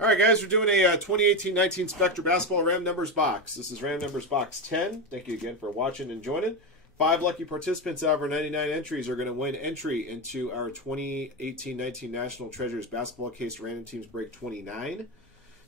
All right, guys, we're doing a uh, 2018-19 Spectra Basketball Ram Numbers box. This is Ram Numbers box 10. Thank you again for watching and joining. Five lucky participants out of our 99 entries are going to win entry into our 2018-19 National Treasures Basketball Case Random Teams Break 29.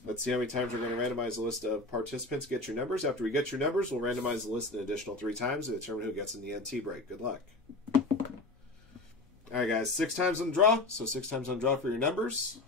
Let's see how many times we're going to randomize the list of participants. Get your numbers. After we get your numbers, we'll randomize the list an additional three times and determine who gets in the NT break. Good luck. All right, guys, six times on the draw. So six times on the draw for your numbers.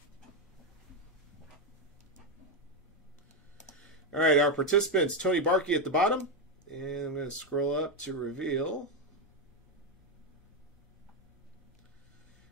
All right, our participants, Tony Barkey at the bottom. And I'm going to scroll up to reveal.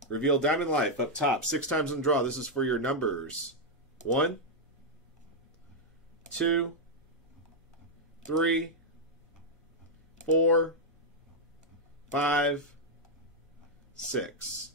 Reveal Diamond Life up top, six times on draw. This is for your numbers. One, two, three, four, five, six.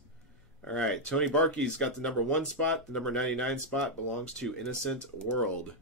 All right, Tony Barkey's got the number one spot. The number 99 spot belongs to Innocent World.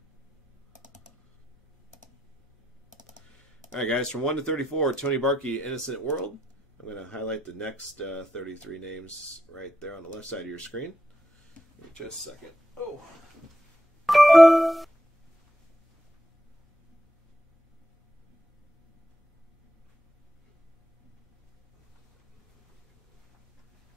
All right, guys, from 1 to 34, Tony Barkey, Innocent World. I'm going to highlight the next uh, 33 names right there on the left side of your screen. Give me just a second. Oh.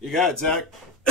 You got it, Zach.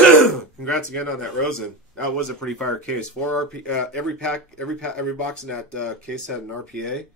Congrats again on that Rosen. That was a pretty fire case. Four RP, uh, every pack, every every box in that uh, case had an RPA,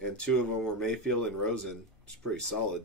and two of them were Mayfield and Rosen. It's pretty solid.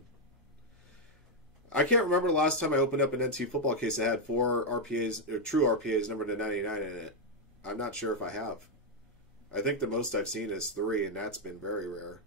I can't remember the last time I opened up an NT football case that had four RPAs, or true RPAs numbered to 99 in it. I'm not sure if I have. I think the most I've seen is three, and that's been very rare.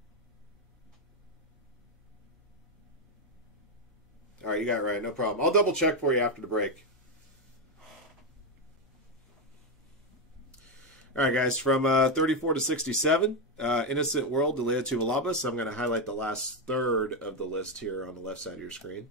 All right, you got it right. No problem. I'll double check for you after the break. All right, guys, from uh, 34 to 67, uh, Innocent World, Delia So I'm going to highlight the last third of the list here on the left side of your screen.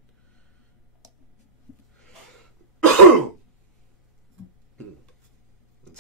That's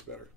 better.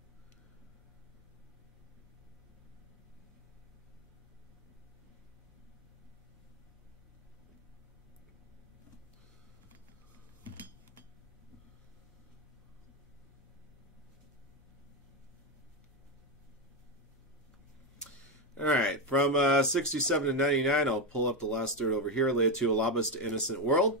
All right, from uh, 67 to 99, I'll pull up the last third over here. It to Alabas to Innocent World.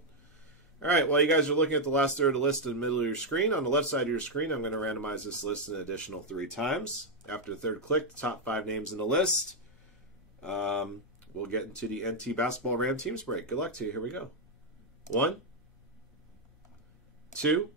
All right, while you guys are looking at the last third of the list in the middle of your screen, on the left side of your screen, I'm going to randomize this list an additional three times. After the third click, the top five names in the list. Um, we'll get into the NT Basketball Ram Teams break. Good luck to you. Here we go. One, two,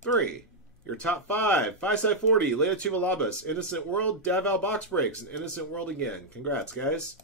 three. Your top five, Five Side 40, Leo Tuvalabas, Innocent World, Davao Box Breaks, and Innocent World again. Congrats, guys.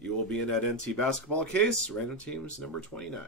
You will be in that NT basketball case, random teams number 29.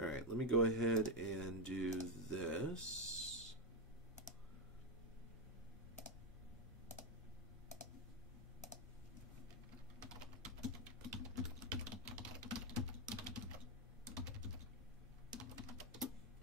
All right, let me go ahead and do this.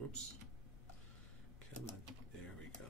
Oops. Come on. There we go.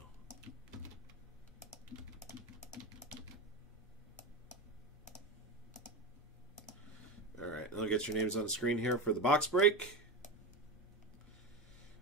All right, I'll get your names on the screen here for the box break.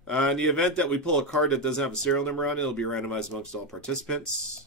Uh, in the event that we pull a card that doesn't have a serial number on it, it'll be randomized amongst all participants.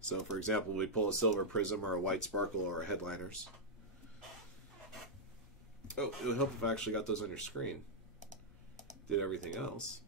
So, for example, we pull a silver prism or a white sparkle or a headliners. Oh, it would help if I actually got those on your screen. Did everything else.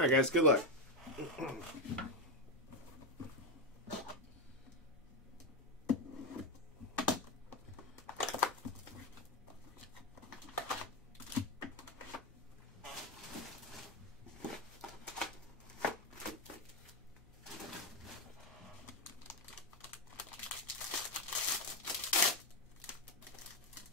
All right, guys. Good luck.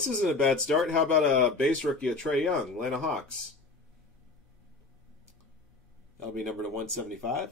This isn't a bad start. How about a base rookie, a Trae Young, Atlanta Hawks? That'll be number to 175.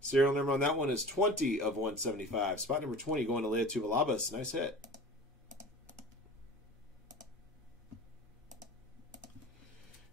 Serial number on that one is 20 of 175. Spot number 20 going to Leah Tuvalabas. Nice hit.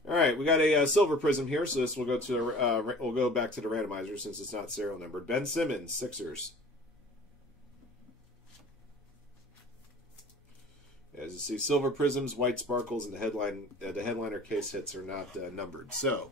All right, we got a uh, silver prism here, so this will go to the, uh, we'll go back to the randomizer since it's not serial numbered. Ben Simmons, Sixers. As you see, silver prisms, white sparkles, and the headline uh, the headliner case hits are not uh, numbered. So,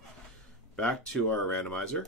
back to our randomizer.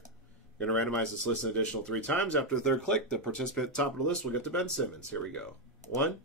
We're Going to randomize this list an additional three times. After the third click, the participant top of the list will get to Ben Simmons. Here we go. One,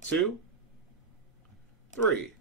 two, three.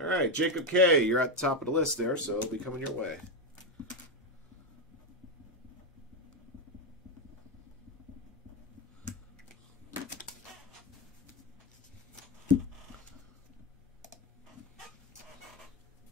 All right, Jacob K, you're at the top of the list there, so it'll be coming your way.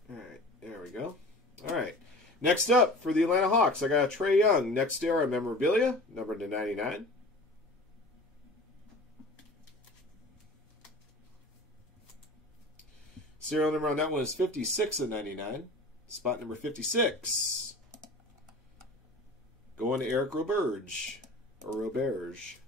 All right, there we go. All right. Next up for the Atlanta Hawks, I got a Trae Young, Next Era Memorabilia, number to 99. Serial number on that one is 56 of 99. Spot number 56. Going to Eric Roberge. Or Roberge.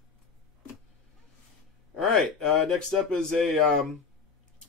All right. Uh, next up is a um,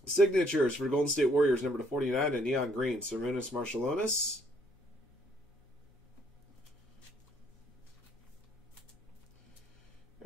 signatures for Golden State Warriors, number to 49 in neon green. Sarunas Marciulionis.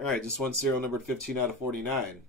All right, just one serial number 15 out of 49.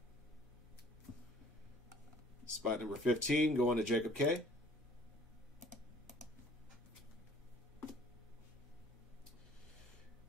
Spot number 15 going to Jacob K.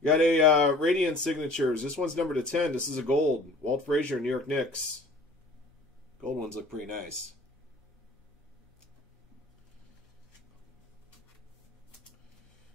Got a uh, Radiant Signatures. This one's number to 10. This is a gold. Walt Frazier, New York Knicks. Gold ones look pretty nice.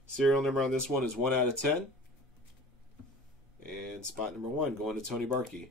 Serial number on this one is 1 out of 10. And spot number 1 going to Tony Barkey.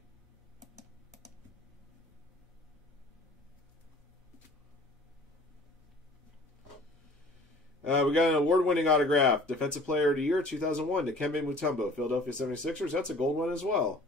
Uh, we got an award-winning autograph, Defensive Player of the Year 2001, Dikembe Mutombo, Philadelphia 76ers. That's a gold one as well.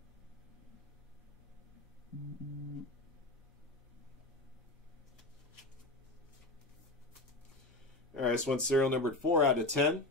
All right, this one's serial numbered 4 out of 10.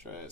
Try to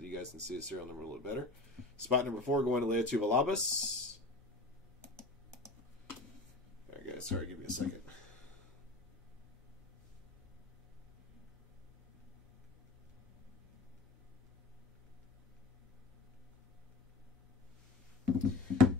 you guys can see the serial number a little better. Spot number 4 going to Leah Tuvalabas. All right, guys, sorry, give me a second.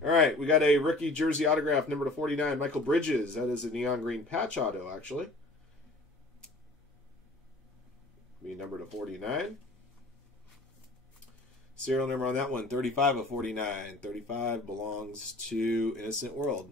All right, we got a rookie jersey autograph, number to 49, Mikal Bridges. That is a neon green patch auto, actually. Be number to 49. Serial number on that one, 35 of 49. 35 belongs to Innocent World.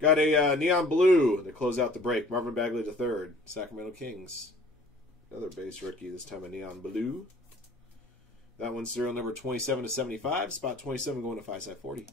Got a uh, neon blue to close out the break. Marvin Bagley third, Sacramento Kings. Another base rookie, this time a neon blue. That one's serial number 27 to 75. Spot 27 going to 5 side 40.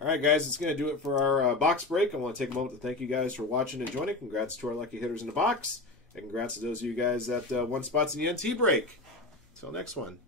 All right, guys, it's going to do it for our uh, box break. I want to take a moment to thank you guys for watching and joining. Congrats to our lucky hitters in the box. And congrats to those of you guys that uh, won spots in the NT break. Until next one.